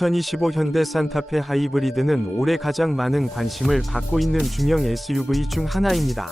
2025 현대 산타페 하이브리드는 올해 가장 많은 관심을 받고 있는 중형 SUV 중 하나입니다.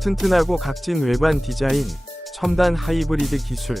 튼튼하고 각진 외관 디자인, 첨단 하이브리드 기술,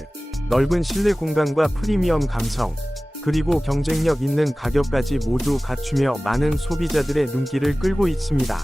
넓은 실내 공간과 프리미엄 감성, 그리고 경쟁력 있는 가격까지 모두 갖추며 많은 소비자들의 눈길을 끌고 있습니다.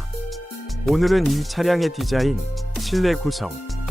오늘은 이 차량의 디자인, 실내 구성,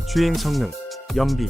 주행 성능, 연비,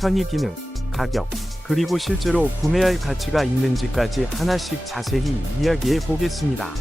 편의 기능, 가격, 그리고 실제로 구매할 가치가 있는지까지 하나씩 자세히 이야기해 보겠습니다.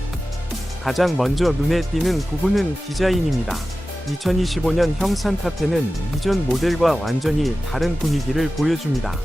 가장 먼저 눈에 띄는 부분은 디자인입니다. 2025년 형 산타페는 이전 모델과 완전히 다른 분위기를 보여줍니다.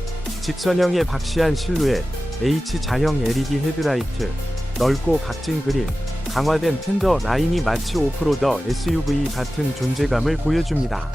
직선형의 박시한 실루엣, H자형 LED 헤드라이트, 넓고 각진 그릴, 강화된 팬더 라인이 마치 오프로더 SUV 같은 존재감을 보여줍니다.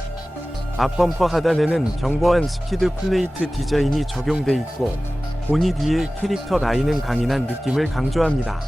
앞범퍼 하단에는 견고한 스키드 플레이트 디자인이 적용돼 있고 보닛 위의 캐릭터 라인은 강인한 느낌을 강조합니다.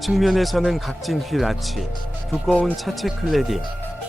측면에서는 각진 휠 아치, 두꺼운 차체 클레딩,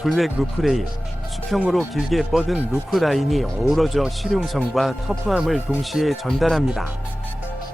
블랙 루프 레일, 수평으로 길게 뻗은 루프 라인이 어우러져 실용성과 터프함을 동시에 전달합니다.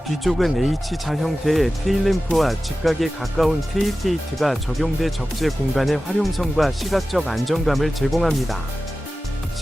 뒤쪽은 H자 형태의 테일램프와 직각에 가까운 테일게이트가 적용돼 적재 공간의 활용성과 시각적 안정감을 제공합니다.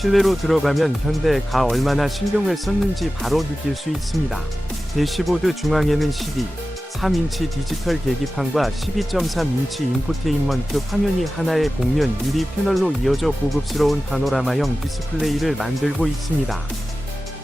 실내로 들어가면 현대가 얼마나 신경을 썼는지 바로 느낄 수 있습니다. 대시보드 중앙에는 CD, 3인치 디지털 계기판과 12.3인치 인포테인먼트 화면이 하나의 곡면 유리 패널로 이어져 고급스러운 파노라마형 디스플레이를 만들고 있습니다.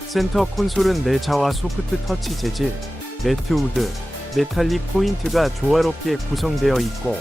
센터 콘솔은 내자와 소프트 터치 재질, 매트 우드, 메탈릭 포인트가 조화롭게 구성되어 있고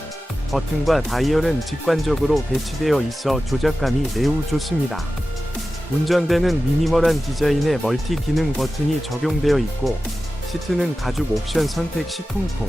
버튼과 다이얼은 직관적으로 배치되어 있어 조작감이 매우 좋습니다. 운전대는 미니멀한 디자인의 멀티 기능 버튼이 적용되어 있고 시트는 가죽 옵션 선택 시 통풍,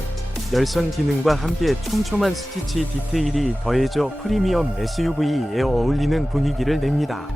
열선 기능과 함께 촘촘한 스티치 디테일이 더해져 프리미엄 SUV에 어울리는 분위기를 냅니다.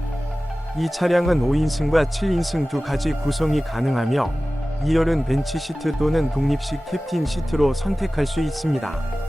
이 차량은 5인승과 7인승 두 가지 구성이 가능하며 2열은 벤치 시트 또는 독립식 캡틴 시트로 선택할 수 있습니다.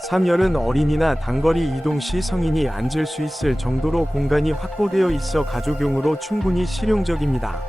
3열은 어린이나 단거리 이동 시 성인이 앉을 수 있을 정도로 공간이 확보되어 있어 가족용으로 충분히 실용적입니다.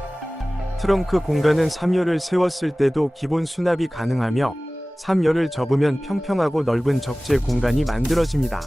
트렁크 공간은 3열을 세웠을 때도 기본 수납이 가능하며 3열을 접으면 평평하고 넓은 적재 공간이 만들어집니다.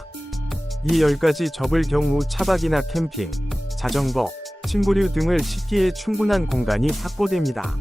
이 열까지 접을 경우 차박이나 캠핑, 자전거, 침부류 등을 싣기에 충분한 공간이 확보됩니다.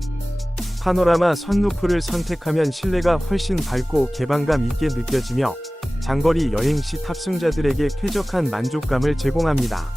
파노라마 선루프를 선택하면 실내가 훨씬 밝고 개방감 있게 느껴지며 장거리 여행 시 탑승자들에게 쾌적한 만족감을 제공합니다.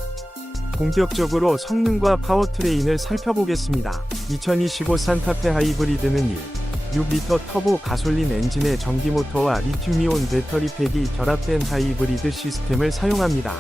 본격적으로 성능과 파워트레인을 살펴보겠습니다. 2025 산타페 하이브리드는 1. 6리터 터보 가솔린 엔진의 전기 모터와 리튬이온 배터리 팩이 결합된 하이브리드 시스템을 사용합니다.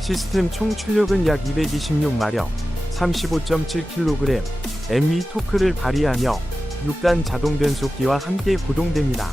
시스템 총 출력은 약 226마력, 35.7kg, MV 토크를 발휘하며 6단 자동 변속기와 함께 구동됩니다.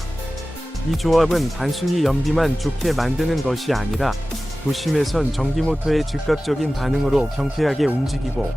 이 조합은 단순히 연비만 좋게 만드는 것이 아니라 도심에선 전기모터의 즉각적인 반응으로 경쾌하게 움직이고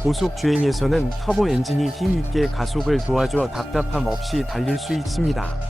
고속 주행에서는 터보 엔진이 힘있게 가속을 도와줘 답답함 없이 달릴 수 있습니다.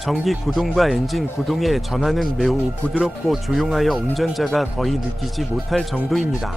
전기 구동과 엔진 구동의 전환은 매우 부드럽고 조용하여 운전자가 거의 느끼지 못할 정도입니다.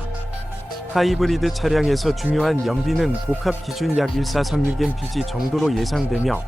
하이브리드 차량에서 중요한 연비는 복합 기준 약 1436mpg 정도로 예상되며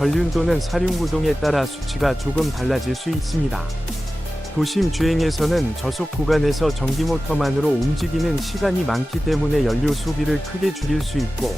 전륜 또는 사륜 구동에 따라 수치가 조금 달라질 수 있습니다. 도심 주행에서는 저속 구간에서 전기모터만으로 움직이는 시간이 많기 때문에 연료 소비를 크게 줄일 수 있고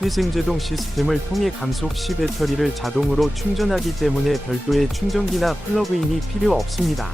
회생제동 시스템을 통해 감속 시 배터리를 자동으로 충전하기 때문에 별도의 충전기나 플러그인이 필요 없습니다.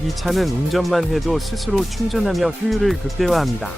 이 차는 운전만 해도 스스로 충전하며 효율을 극대화합니다.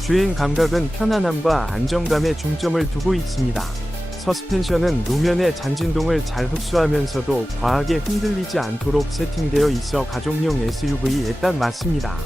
주행 감각은 편안함과 안정감에 중점을 두고 있습니다. 서스펜션은 노면의 잔진동을 잘 흡수하면서도 과하게 흔들리지 않도록 세팅되어 있어 가족용 SUV에 딱 맞습니다.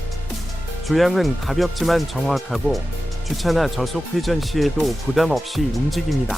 조향은 가볍지만 정확하고 주차나 저속 회전 시에도 부담 없이 움직입니다.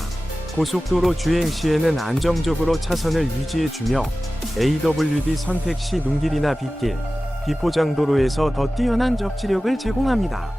고속도로 주행 시에는 안정적으로 차선을 유지해주며 AWD 선택 시 눈길이나 빗길, 비포장도로에서 더 뛰어난 적지력을 제공합니다.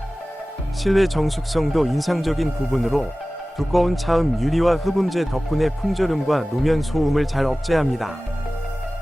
실내 정숙성도 인상적인 부분으로 두꺼운 차음 유리와 흡음재 덕분에 풍절음과 노면 소음을 잘 억제합니다.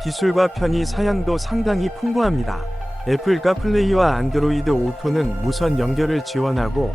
기술과 편의 사양도 상당히 풍부합니다. 애플 카플레이와 안드로이드 오토는 무선 연결을 지원하고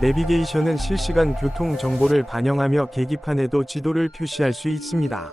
내비게이션은 실시간 교통 정보를 반영하며 계기판에도 지도를 표시할 수 있습니다.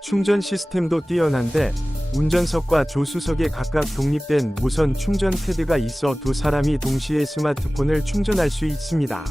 충전 시스템도 뛰어난데 운전석과 조수석에 각각 독립된 무선 충전 패드가 있어 두 사람이 동시에 스마트폰을 충전할 수 있습니다.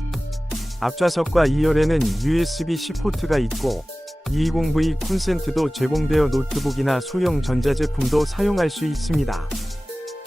앞좌석과 2열에는 USB-C 포트가 있고 220V 콘센트도 제공되어 노트북이나 소형 전자제품도 사용할 수 있습니다.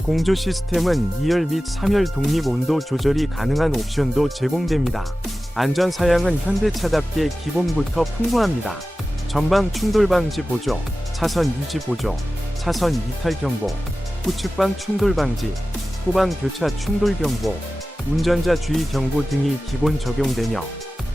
공조 시스템은 2열 및 3열 독립 온도 조절이 가능한 옵션도 제공됩니다. 안전 사양은 현대차답게 기본부터 풍부합니다. 전방 충돌 방지 보조, 차선 유지 보조, 차선 이탈 경보, 후측방 충돌 방지, 후방 교차 충돌 경보, 운전자 주의 경고 등이 기본 적용되며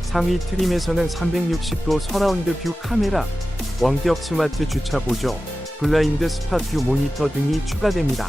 상위 트림에서는 360도 서라운드 뷰 카메라, 원격 스마트 주차 보조, 블라인드 스팟 뷰 모니터 등이 추가됩니다.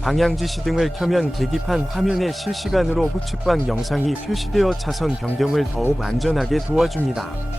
방향 지시 등을 켜면 계기판 화면에 실시간으로 후측방 영상이 표시되어 차선 변경을 더욱 안전하게 도와줍니다.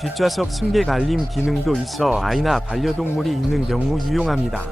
뒷좌석 승객 알림 기능도 있어 아이나 반려동물이 있는 경우 유용합니다.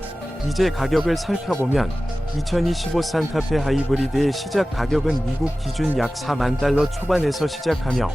이제 가격을 살펴보면 2025 산타페 하이브리드의 시작 가격은 미국 기준 약 4만 달러 초반에서 시작하며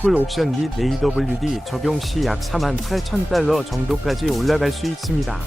풀 옵션 및 AWD 적용 시 약 4만 8천 달러 정도까지 올라갈 수 있습니다.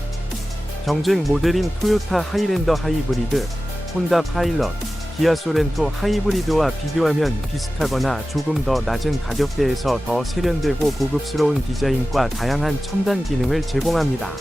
경쟁 모델인 토요타 하이랜더 하이브리드, 혼다 파일럿, 기아 소렌토 하이브리드와 비교하면 비슷하거나 조금 더 낮은 가격대에서 더 세련되고 고급스러운 디자인과 다양한 첨단 기능을 제공합니다.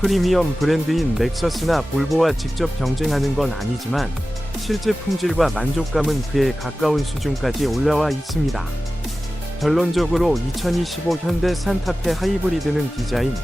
프리미엄 브랜드인 렉서스나 볼보와 직접 경쟁하는 건 아니지만 실제 품질과 만족감은 그에 가까운 수준까지 올라와 있습니다. 결론적으로 2025 현대 산타페 하이브리드는 디자인,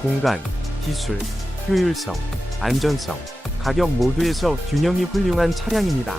공간, 기술, 효율성, 안전성, 가격 모두에서 균형이 훌륭한 차량입니다.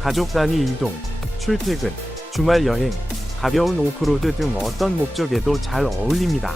가족 단위 이동, 출퇴근, 주말 여행, 가벼운 오프로드 등 어떤 목적에도 잘 어울립니다.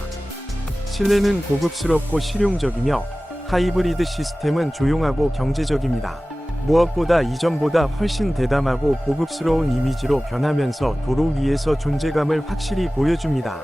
실내는 고급스럽고 실용적이며 하이브리드 시스템은 조용하고 경제적입니다. 무엇보다 이전보다 훨씬 대담하고 고급스러운 이미지로 변하면서 도로 위에서 존재감을 확실히 보여줍니다.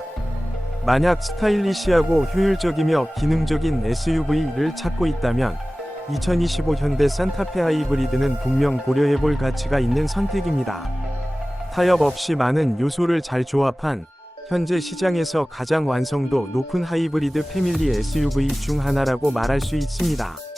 만약 스타일리시하고 효율적이며 기능적인 SUV를 찾고 있다면 2025 현대 산타페 하이브리드는 분명 고려해볼 가치가 있는 선택입니다. 타협 없이 많은 요소를 잘 조합한 현재 시장에서 가장 완성도 높은 하이브리드 패밀리 SUV 중 하나라고 말할 수 있습니다.